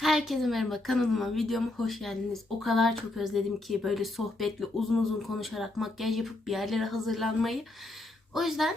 Herkese merhaba kanalıma videoma hoş geldiniz. O kadar çok özledim ki böyle sohbetli uzun uzun konuşarak makyaj yapıp bir yerlere hazırlanmayı. O yüzden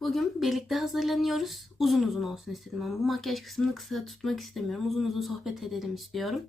bugün birlikte hazırlanıyoruz. Uzun uzun olsun istedim ama bu makyaj kısmını kısa tutmak istemiyorum. Uzun uzun sohbet edelim istiyorum.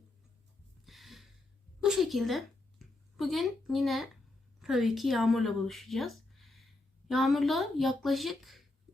Bu şekilde bugün yine tabii ki Yağmur'la buluşacağız. Yağmur'la yaklaşık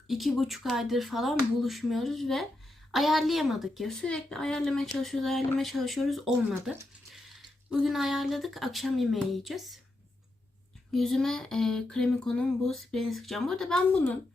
iki buçuk aydır falan buluşmuyoruz ve ayarlayamadık ya. Sürekli ayarlamaya çalışıyoruz, ayarlamaya çalışıyoruz. Olmadı. Bugün ayarladık. Akşam yemeği yiyeceğiz. Yüzüme e, Kremiko'nun bu spreyini sıkacağım. Bu arada ben bunun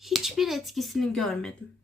hiçbir etkisini görmedim.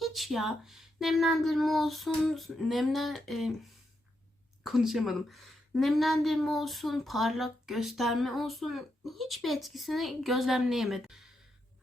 Hiç ya. Nemlendirme olsun, nemlen... E, konuşamadım. Nemlendirme olsun, parlak gösterme olsun hiçbir etkisini gözlemleyemedim.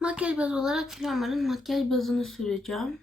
Makyaj bazı olarak Flormar'ın makyaj bazını süreceğim.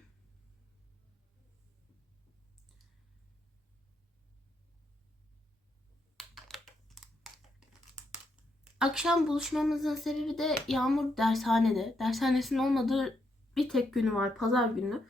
Akşam buluşmamızın sebebi de Yağmur dershanede. Dershanesinin olmadığı bir tek günü var. Pazar günü.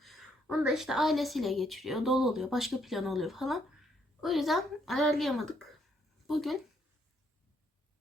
Onu da işte ailesiyle geçiriyor. Dolu oluyor. Başka plan oluyor falan. O yüzden ayarlayamadık. Bugün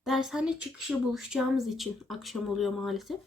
dershane çıkışı buluşacağımız için akşam oluyor maalesef.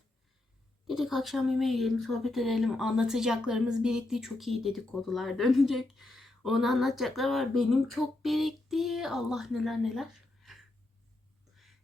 Dedik akşam yemeğe yiyelim, sohbet edelim. Anlatacaklarımız birikti. Çok iyi dedikodular dönecek. Onu anlatacaklar var. Benim çok birikti. Allah neler neler.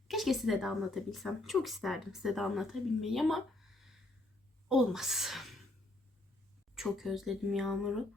Keşke size de anlatabilsem. Çok isterdim size de anlatabilmeyi ama olmaz. Çok özledim Yağmur'u.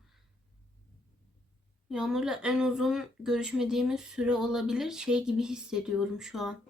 Yağmur'la en uzun görüşmediğimiz süre olabilir. Şey gibi hissediyorum şu an.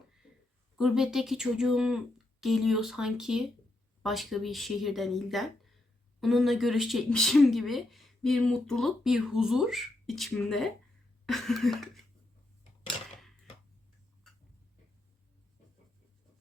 Gurbetteki çocuğum geliyor sanki başka bir şehirden, ilden. Onunla görüşecekmişim gibi bir mutluluk, bir huzur içimde.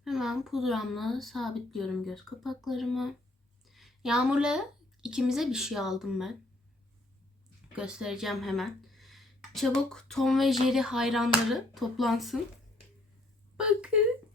Hemen pudramla sabitliyorum göz kapaklarımı. Yağmur'la ikimize bir şey aldım ben. Göstereceğim hemen. Çabuk Tom ve Jerry hayranları toplansın. Bakın.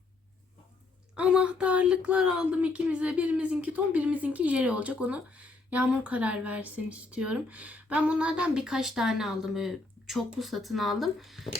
Anahtarlıklar aldım ikimize. Birimizinki Tom, birimizinki Jerry olacak. Onu Yağmur karar versin istiyorum. Ben bunlardan birkaç tane aldım. Böyle çoklu satın aldım.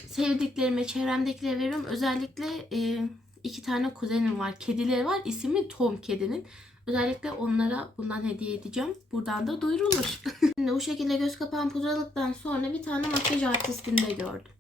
Sevdiklerime, çevremdekilere veriyorum. Özellikle e, iki tane kuzenim var. Kedileri var. İsmi Tom kedinin. Özellikle onlara bundan hediye edeceğim. Buradan da duyurulur. Şimdi bu şekilde göz kapağını pudraladıktan sonra bir tane makyaj artistinde gördüm.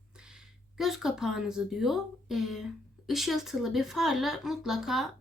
Göz kapağınızı diyor. E, ışıltılı bir farla mutlaka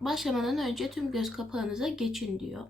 başlamadan önce tüm göz kapağınıza geçin diyor.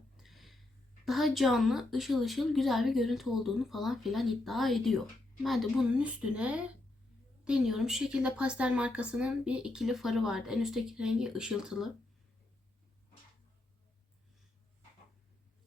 Daha canlı, ışıl ışıl güzel bir görüntü olduğunu falan filan iddia ediyor. Ben de bunun üstüne deniyorum. Şu şekilde pastel markasının bir ikili farı vardı. En üstteki rengi ışıltılı.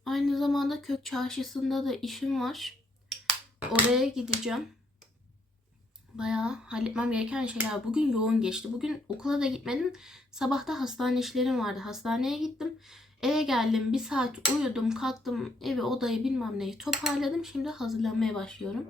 Aynı zamanda kök çarşısında da işim var. Oraya gideceğim. Bayağı halletmem gereken şeyler. Bugün yoğun geçti. Bugün okula da gitmedim. Sabahta hastane işlerim vardı. Hastaneye gittim. Eve geldim. Bir saat uyudum. Kalktım. Evi, odayı bilmem neyi toparladım. Şimdi hazırlanmaya başlıyorum.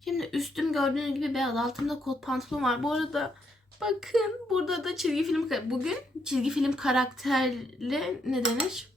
Şimdi üstüm gördüğünüz gibi beyaz. Altımda kot pantolon var. Bu arada bakın burada da çizgi film bugün çizgi film karakterli ne denir?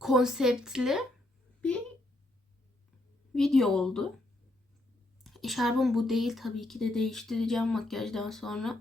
Konseptli bir video oldu. Eşarbım bu değil tabii ki de değiştireceğim makyajdan sonra.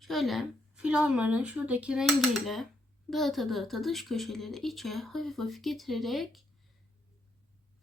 Şöyle Flormar'ın şuradaki rengiyle dağıta dağıta dış köşeleri içe hafif hafif getirerek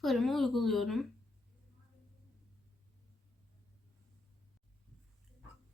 farımı uyguluyorum.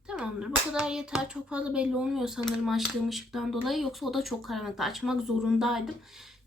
Tamamdır. Bu kadar yeter. Çok fazla belli olmuyor sanırım açtığım ışıktan dolayı. Yoksa o da çok karanlıkta. Açmak zorundaydım.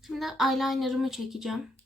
Şimdi eyelinerımı çekeceğim.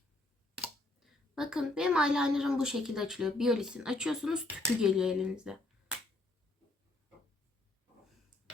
Bakın benim eyelinerım bu şekilde açılıyor. Biolis'in. Açıyorsunuz tüpü geliyor elinize.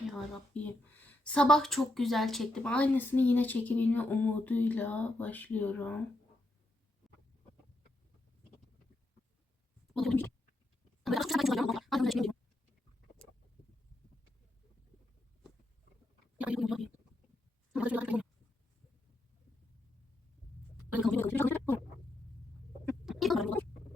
Ya Rabbim. Sabah çok güzel çektim. Aynısını yine çekebilme umuduyla başlıyorum.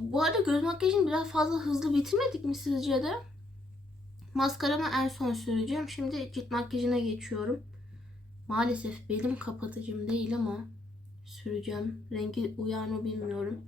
Bu arada göz makyajını biraz fazla hızlı bitirmedik mi sizce de? Maskaramı en son süreceğim. Şimdi cilt makyajına geçiyorum. Maalesef benim kapatıcım değil ama süreceğim. Rengi uyar mı bilmiyorum.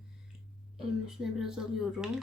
Elimin üstüne biraz alıyorum.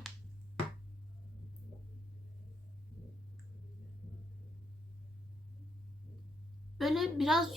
Böyle biraz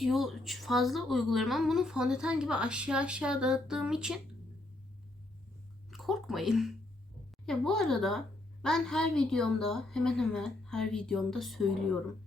fazla uyguluyorum ama bunu fondöten gibi aşağı aşağı dağıttığım için korkmayın. Ya bu arada ben her videomda hemen hemen her videomda söylüyorum.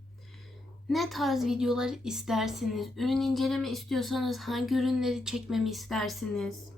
Ne tarz videolar istersiniz? Ürün inceleme istiyorsanız hangi ürünleri çekmemi istersiniz?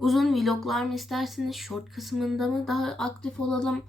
Uzun vloglar mı istersiniz? Short kısmında mı daha aktif olalım?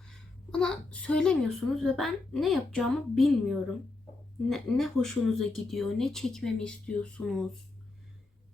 Bana söylemiyorsunuz ve ben ne yapacağımı bilmiyorum. Ne, ne hoşunuza gidiyor? Ne çekmemi istiyorsunuz?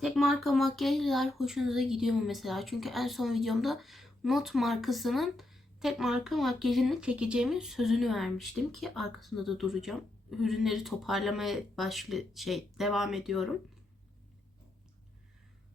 Tek marka makyajlar hoşunuza gidiyor mu mesela? Çünkü en son videomda Not markasının tek marka makyajını çekeceğimin sözünü vermiştim ki arkasında da duracağım. Ürünleri toparlamaya başlı şey devam ediyorum.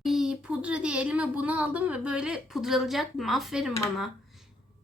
İyi, pudra diye elime bunu aldım ve böyle pudralayacaktım. Aferin bana.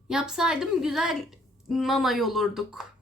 Yapsaydım güzel nanay olurduk.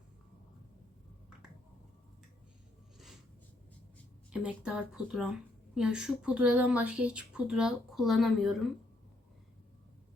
Emektar pudram. Ya şu pudradan başka hiç pudra kullanamıyorum.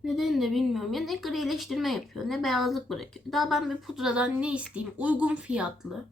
Nedenini de bilmiyorum. Ya ne grileştirme yapıyor ne beyazlık bırakıyor. Daha ben bir pudradan ne isteyeyim? Uygun fiyatlı.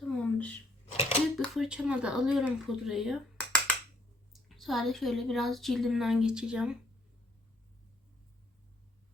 Tamamdır. Büyük bir fırçama da alıyorum pudrayı. Sadece şöyle biraz cildimden geçeceğim.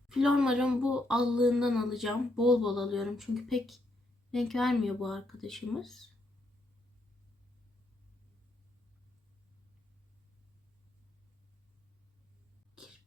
Flormar'ın bu allığından alacağım. Bol bol alıyorum çünkü pek renk vermiyor bu arkadaşımız.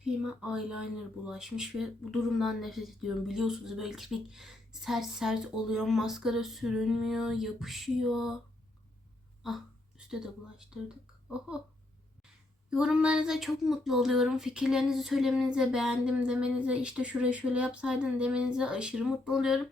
Kirpiğime eyeliner bulaşmış ve bu durumdan nefret ediyorum. Biliyorsunuz böyle kirpik sert sert oluyor. Maskara sürünmüyor, yapışıyor. Ah, üstte de bulaştırdık. Oho. Yorumlarınıza çok mutlu oluyorum. Fikirlerinizi söylemenize, beğendim demenize, işte şurayı şöyle yapsaydın demenize aşırı mutlu oluyorum.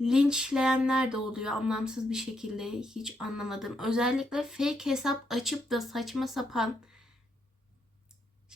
Linçleyenler de oluyor anlamsız bir şekilde. Hiç anlamadım. Özellikle fake hesap açıp da saçma sapan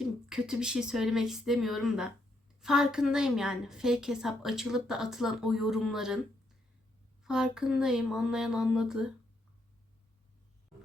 Şimdi kötü bir şey söylemek istemiyorum da farkındayım yani. Fake hesap açılıp da atılan o yorumların farkındayım. Anlayan anladı.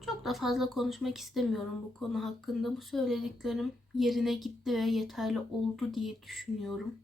Çok da fazla konuşmak istemiyorum bu konu hakkında. Bu söylediklerim yerine gitti ve yeterli oldu diye düşünüyorum.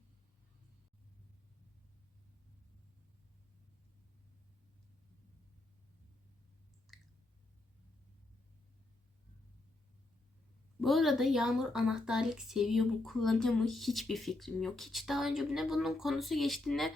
Bu arada Yağmur anahtarlık seviyor mu, kullanıyor mu hiçbir fikrim yok. Hiç daha önce ne bunun konusu geçtiğini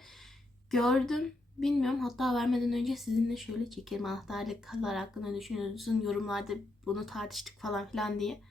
gördüm. Bilmiyorum. Hatta vermeden önce sizinle şöyle çekelim. Anahtarlıklar hakkında ne düşünüyorsunuz? Yorumlarda bunu tartıştık falan filan diye.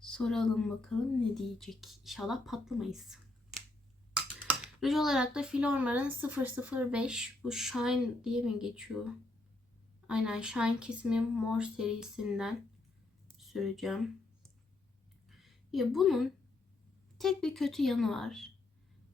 Soralım bakalım ne diyecek. İnşallah patlamayız. Ruj olarak da Filormar'ın 005 bu Shine diye mi geçiyor? Aynen Shine Kiss Me More serisinden süreceğim. Ya bunun tek bir kötü yanı var.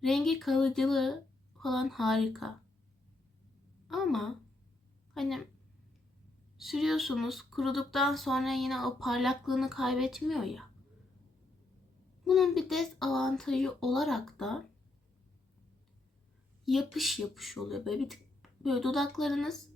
Rengi kalıcılığı falan harika. Ama hani sürüyorsunuz kuruduktan sonra yine o parlaklığını kaybetmiyor ya. Bunun bir dezavantajı olarak da yapış yapış oluyor. Böyle bir tık böyle dudaklarınız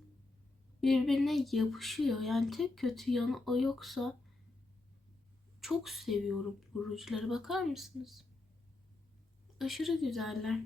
birbirine yapışıyor. Yani tek kötü yanı o yoksa çok seviyorum bu. Bakar mısınız? Aşırı güzeller.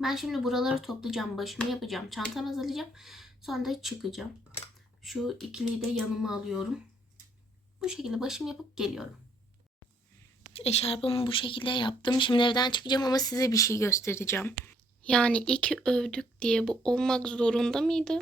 Ben şimdi buraları toplayacağım. Başımı yapacağım. Çantam hazırlayacağım. Sonra da çıkacağım. Şu ikiliyi de yanıma alıyorum. Bu şekilde başımı yapıp geliyorum. Eşarbımı bu şekilde yaptım. Şimdi evden çıkacağım ama size bir şey göstereceğim. Yani iki övdük diye bu olmak zorunda mıydı?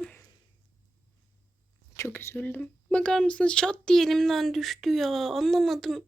Çok üzüldüm. Bakar mısınız? Çat diye elimden düştü ya. Anlamadım.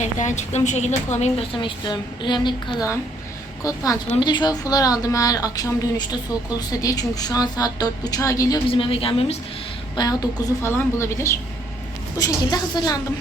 Evden çıktığım şekilde kombinimi göstermek istiyorum. Üzerimdeki kazağım, kot pantolon. Bir de şöyle fular aldım eğer akşam dönüşte soğuk olursa diye. Çünkü şu an saat 4.30'a geliyor. Bizim eve gelmemiz bayağı 9'u falan bulabilir. Bu şekilde hazırlandım.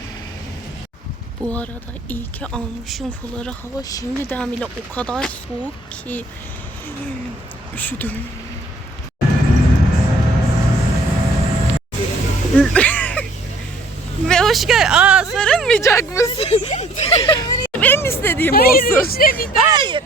Bu arada iyi ki almışım fuları. Hava şimdiden bile o kadar soğuk ki. Üşüdüm. Ve hoş gel. Aa sarılmayacak mısın? Beni benim istediğim olsun. üçte bir Hayır.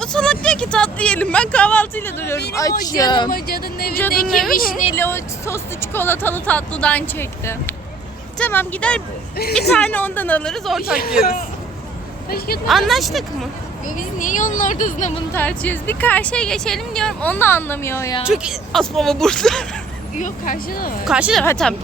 Bu salak diyor ki tatlı yiyelim. Ben kahvaltıyla duruyorum. Benim Açım. o canım o cadının evindeki Cadının evi mi? vişneli o soslu çikolatalı tatlıdan çekti. Tamam gider bir tane ondan alırız ortak yeriz. Başka Anlaştık mı? Ya biz niye yolun ortasında bunu tartışıyoruz? Bir karşıya geçelim diyorum onu da anlamıyor ya. Çünkü Aspava burada. Yok karşıda da var. Karşıda ha tamam.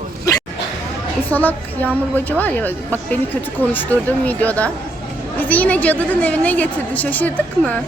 Bu salak Yağmur Bacı var ya bak beni kötü konuşturduğum videoda. Bizi yine cadının evine getirdi. Şaşırdık mı?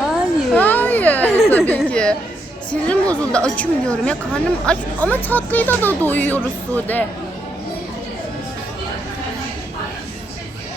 Hayır. Hayır tabii ki. Sinirim bozuldu. Açım diyorum ya. Karnım aç ama tatlıyla da doyuyoruz Sude.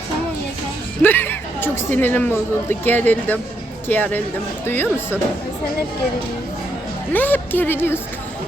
Tamam Çok sinirim bozuldu. Gerildim. Gerildim. Duyuyor musun? Sen hep geriliyorsun. Ne hep geriliyorsun?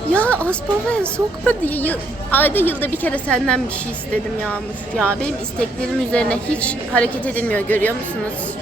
Ya Aspava'ya sokma diye yıl- ayda yılda bir kere senden bir şey istedim Yağmur. Ya benim isteklerim üzerine hiç hareket edilmiyor görüyor musunuz?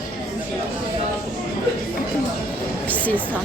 Pis insan.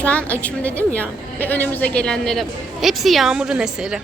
Şu an açım dedim ya ve önümüze gelenlere hepsi Yağmur'un eseri.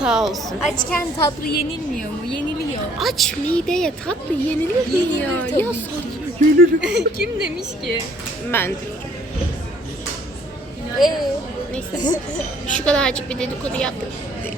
Sağ olsun. Açken tatlı yenilmiyor mu? Yeniliyor. Aç mideye tatlı yenilir mi ya? Ya saçma. Kim demiş ki? Ben Ee, Neyse. Şu kadarcık bir dedikodu yaptık.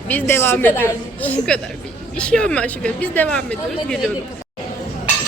Biz devam ediyoruz. Şu kadar. Bir, bir şey olmaz şu kadar. Biz devam ediyoruz. Geliyorum.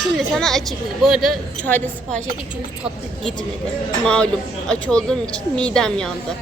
Şimdi sana açıklayayım. Bu arada çayda sipariş ettik çünkü tatlı gitmedi. Malum. Aç olduğum için midem yandı.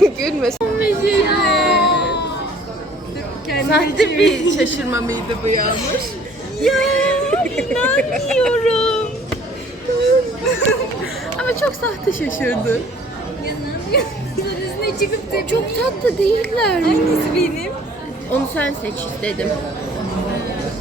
Gülme. Sende bir şaşırma mıydı bu Yağmur? Ya inanmıyorum. Ama çok sahte şaşırdı. Üstüne çıkıp da Çok tatlı değiller mi? hangisi benim? Onu sen seç istedim.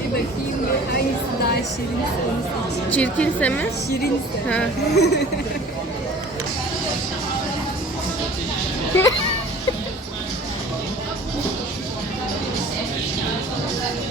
Bir bakayım hangisi daha şirinse onu seç. Çirkinse mi? Şirinse. Ha.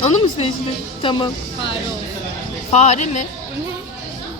Onu mu seçtin? Tamam. Fare olsun. Fare mi?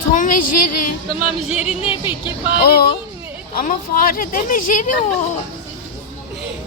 Tom ve Jerry. Tamam Jerry ne peki? Fare O. değil mi? Ama fare deme Jerry o.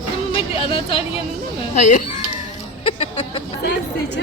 Tamam hadi anahtarın yanında mı? Hayır. Sen seç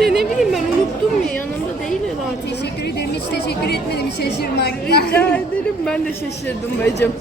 Ya ne bileyim ben unuttum ya yanımda değil herhalde. Teşekkür ederim. Hiç teşekkür etmedim şaşırmaktan. Rica ederim ben de şaşırdım bacım.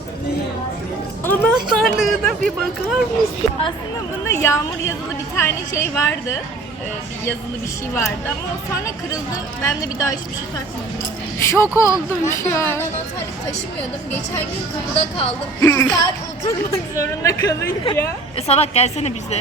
Anahtarlığına bir bakar mısın? Aslında bunda yağmur yazılı bir tane şey vardı. Ee, bir yazılı bir şey vardı ama sonra kırıldı. Ben de bir daha hiçbir şey takmadım. Şok oldum şu an. Anahtarlık taşımıyordum. Geçen gün kapıda kaldım. 2 saat oturmak zorunda kalınca. E salak gelsene bize.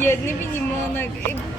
Ya ne bileyim o ana. E,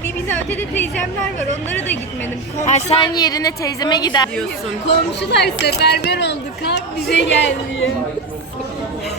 bir bir de ötede teyzemler var. Onlara da gitmedim. Komşular, Ay sen yerine teyzeme gider diyorsun. komşular seferber oldu. Kalk bize gel diye.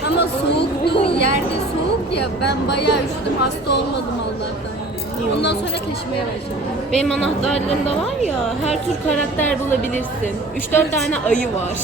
Ama soğuktu. Yerde soğuk ya. Ben bayağı üşüdüm. Hasta olmadım Allah'tan. Ondan sonra taşımaya başladım. Benim anahtarlarımda var ya her tür karakter bulabilirsin. 3-4 tane ayı var.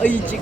Ayıcık.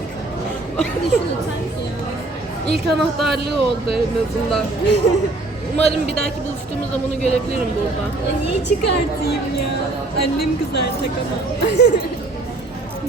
İlk anahtarlığı oldu en azından. Umarım bir dahaki buluştuğumuzda bunu görebilirim burada. Ya niye çıkartayım ya? Annem kızar takamam.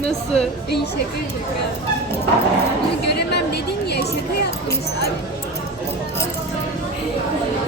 Nasıl? İyi şaka şaka. Bunu göremem dedin ya şaka yaptım işte.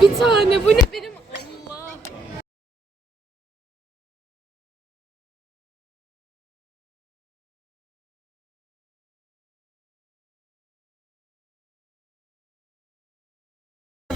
Bir tane bu ne? Benim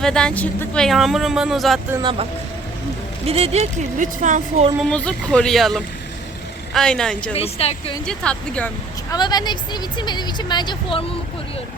Kafeden çıktık ve Yağmur'un bana uzattığına bak. Bir de diyor ki lütfen formumuzu koruyalım. Aynen canım. 5 dakika önce tatlı görmüş. Ama ben hepsini bitirmediğim için bence formumu koruyorum.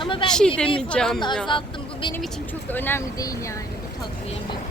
Ama ben şey yemeği demeyeceğim falan da ya. azalttım. Bu benim için çok önemli değil yani bu tatlı yemek.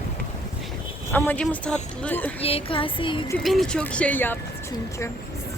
Amacımız tatlı. YKS yükü beni çok şey yaptı çünkü.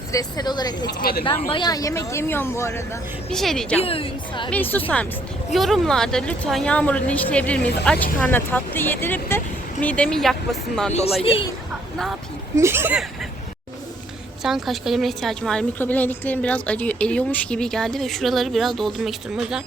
Stressel olarak etkiledi. Ben bayağı yemek yemiyorum bu arada. Bir şey Bir diyeceğim. öğün sadece. Bir susar mısın? Yorumlarda lütfen Yağmur'u linçleyebilir miyiz? Aç karnına tatlı yedirip de midemi yakmasından Hiç dolayı. değil. Ne yapayım? Sen kaş kalemine ihtiyacım var. Mikrobilendiklerim biraz arıyor, eriyormuş gibi geldi ve şuraları biraz doldurmak istiyorum. O yüzden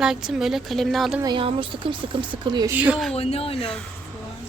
Light'ın böyle kalemini aldım ve Yağmur sıkım sıkım sıkılıyor şu. Yo ne alakası var?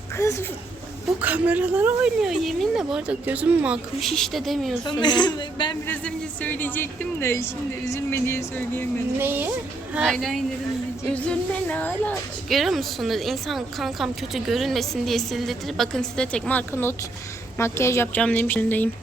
Kız bu kameralara oynuyor yeminle bu arada gözüm akmış işte demiyorsun. ben biraz önce söyleyecektim de şimdi üzülme diye söyleyemedim. Neyi? Eyeliner'ın diyecek. Üzülme ne hala. Görüyor musunuz? İnsan kankam kötü görünmesin diye sildirtir. Bakın size tek marka not makyaj yapacağım demiş önündeyim.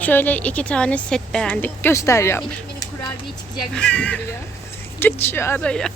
Şöyle iki tane set beğendik. Göster ya. Minik minik kurabiye çıkacakmış gibi duruyor. Geç şu araya.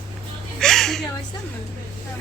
Yavaştan mı?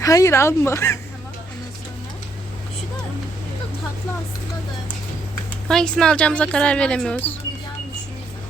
Hayır alma. Tamam ondan sonra. Şu da, bu da tatlı aslında da. Hangisini alacağımıza Hangisini karar daha çok veremiyoruz. kullanacağını.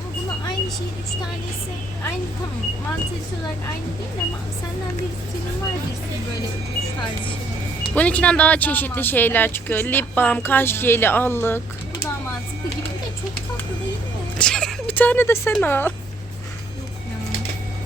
Ama buna aynı şeyin üç tanesi. Aynı tamam mantıksal olarak aynı değil ama senden bir senin var bir sürü böyle üç tarzı şey. Bunun içinden daha çeşitli şeyler çıkıyor. Lip balm, kaş jeli, allık. Bu daha mantıklı gibi bir de çok tatlı değil mi? Bir tane de sen al.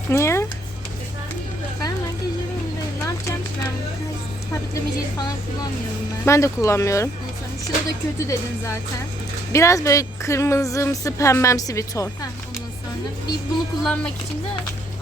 Niye? Ben makyajlarımda ne yapacağım ki ben jeli falan kullanmıyorum ben. Ben de kullanmıyorum. Ondan sonra şurada kötü dedin zaten. Biraz böyle kırmızımsı, pembemsi bir ton. Heh, ondan sonra bir bunu kullanmak için de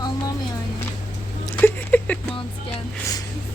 almam yani. Mantıken.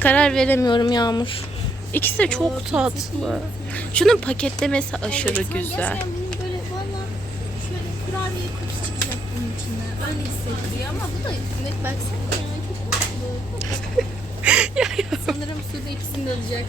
Karar veremiyorum Yağmur. İkisi de çok tatlı. Şunun paketlemesi aşırı Evet, güzel. Benim böyle valla şöyle kurabiye kutusu çıkacak bunun içinden. Öyle hissettiriyor ama bu da baksana ya çok Sude ikisini de alacak.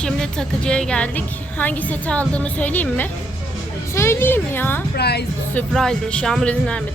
Şimdi takıcıya geldik. Hangi seti aldığımı söyleyeyim mi? Söyleyeyim ya. Prize. Sürprizmiş. Yağmur izin vermedi.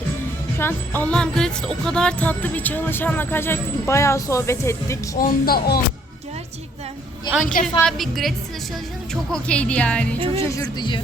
Şu an Allah'ım Gratis'te o kadar tatlı bir çalışanla karşılaştık ki bayağı sohbet ettik. Onda 10. Gerçekten. Ya ilk defa bir gratis çalışanı çok okeydi yani. Çok şaşırtıcı.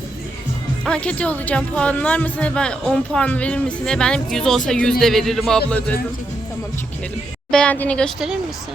Anket yollayacağım. Puanlar mısın? Ben 10 puan verir misin? Ben hep 100 olsa 100 de veririm abla dedim. Tamam çekinelim. Beğendiğini gösterir misin?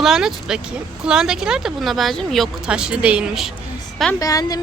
Kulağına tut bakayım. Kulağındakiler de buna benziyor mu? Yok taşlı değilmiş. Ben beğendim.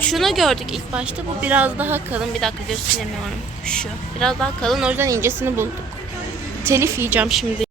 Şunu gördük ilk başta. Bu biraz daha kalın. Bir dakika gösteremiyorum. Şu. Biraz daha kalın. O yüzden incesini bulduk. Telif yiyeceğim şimdi.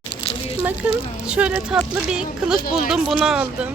Bakın şöyle tatlı bir kılıf buldum. Bunu aldım.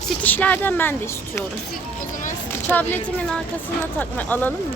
Stitchlerden ben de istiyorum. Tabletimin arkasına takma alalım mı?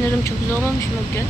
Eyelinerım çok güzel olmamış mı bugün?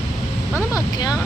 Bana bak ya.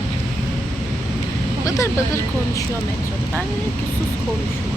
Bıdır bıdır konuşuyor metroda. Ben dedim ki sus konuşma.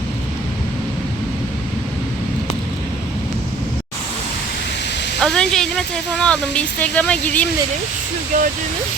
Az önce elime telefonu aldım. Bir Instagram'a gireyim dedim. Şu gördüğünüz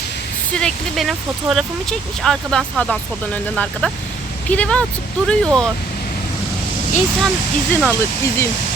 sürekli benim fotoğrafımı çekmiş. Arkadan sağdan soldan önden arkadan. Prive atıp duruyor. İnsan izin alır izin.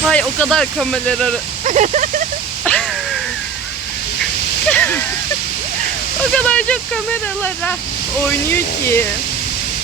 Vay o kadar kameraları. o kadar çok kameralara oynuyor ki.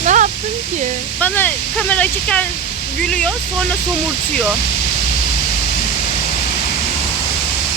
ne yaptın ki? Bana kamera açıkken gülüyor sonra somurtuyor.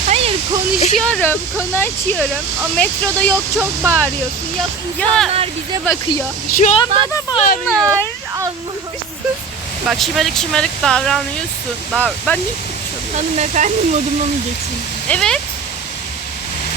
Hayır konuşuyorum, konu açıyorum. O metroda yok çok bağırıyorsun. Yok insanlar bize bakıyor. Şu an bana bağırıyor. Baksınlar. Bak şımarık şımarık davranıyorsun. Dav ben niye konuşuyorum? Hanımefendi moduma mı geçeyim? Evet.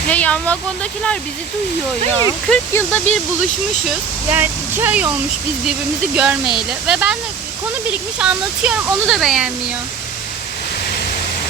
Ya yan vagondakiler bizi duyuyor ya. Hayır 40 yılda bir buluşmuşuz. Yani 2 ay olmuş biz birbirimizi görmeyeli. Ve ben de konu birikmiş anlatıyorum onu da beğenmiyor.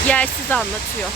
Yersiz anlatıyor.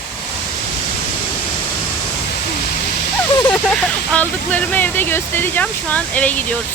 Aldıklarımı evde göstereceğim. Şu an eve gidiyoruz.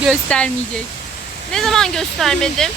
Göstermeyecek. Ne zaman göstermedim?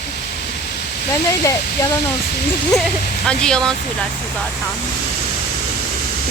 Ben öyle yalan olsun. Anca yalan söylersin zaten.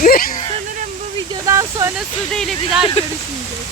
Sanırım bu videodan sonra Sude ile bir daha görüşmeyeceğiz.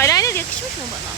Eyeliner yakışmış mı bana?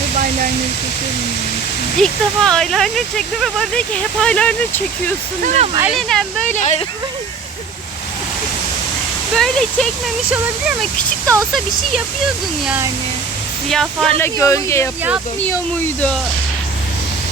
Hep eyeliner'ı çekiyorum. İlk defa eyeliner çektim ve bana dedi ki hep eyeliner çekiyorsun Tamam dedi. alenen böyle böyle çekmemiş olabilir ama küçük de olsa bir şey yapıyordun yani. Siyah farla Yapmıyor gölge muydun? yapıyordum. Yapmıyor muydu?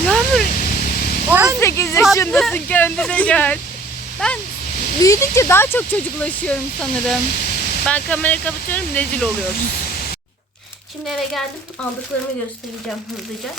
Yağmur 18 yaşındasın kendine gel. Ben büyüdükçe daha çok çocuklaşıyorum sanırım. Ben kamerayı kapatıyorum rezil oluyoruz. Şimdi eve geldim. Aldıklarımı göstereceğim hızlıca.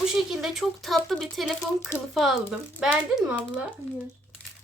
Bu şekilde çok tatlı bir telefon kılıfı aldım. Beğendin mi abla?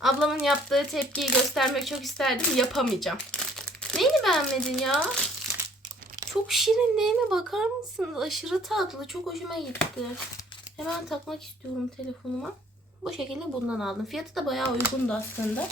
Ablamın yaptığı tepkiyi göstermek çok isterdim. Yapamayacağım. Neyini beğenmedin ya? Çok şirin değil mi? Bakar mısınız? Aşırı tatlı. Çok hoşuma gitti. Hemen takmak istiyorum telefonuma. Bu şekilde bundan aldım. Fiyatı da bayağı uygundu aslında.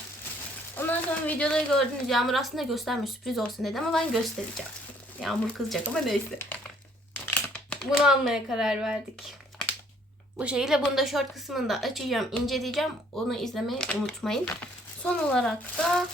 Ondan sonra videoda gördüğünüz Yağmur aslında gösterme sürpriz olsun dedi ama ben göstereceğim. Yağmur kızacak ama neyse. Bunu almaya karar verdik. Bu şekilde bunu da short kısmında açacağım, inceleyeceğim. Onu izlemeyi unutmayın. Son olarak da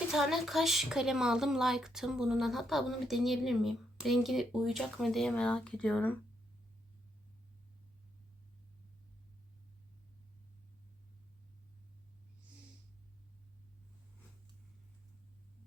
bir tane kaş kalem aldım. Like'tım bundan. Hatta bunu bir deneyebilir miyim? Rengi uyacak mı diye merak ediyorum.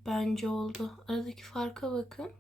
Bence oldu. Aradaki farka bakın.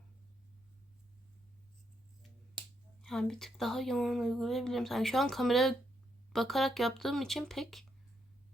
Yani bir tık daha yoğun uygulayabilirim. Sanki şu an kameraya bakarak yaptığım için pek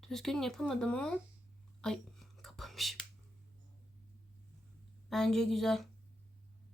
düzgün yapamadım ama ay kapamışım. Bence güzel.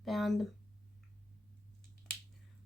Beğendim.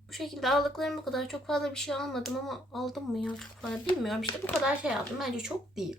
Bu şekilde aldıklarım bu kadar. Çok fazla bir şey almadım ama aldım mı ya çok fazla bilmiyorum. İşte bu kadar şey aldım. Bence çok değil.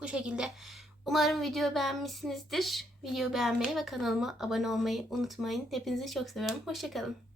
Bu şekilde umarım video beğenmişsinizdir. Videoyu beğenmeyi ve kanalıma abone olmayı unutmayın. Hepinizi çok seviyorum. Hoşçakalın.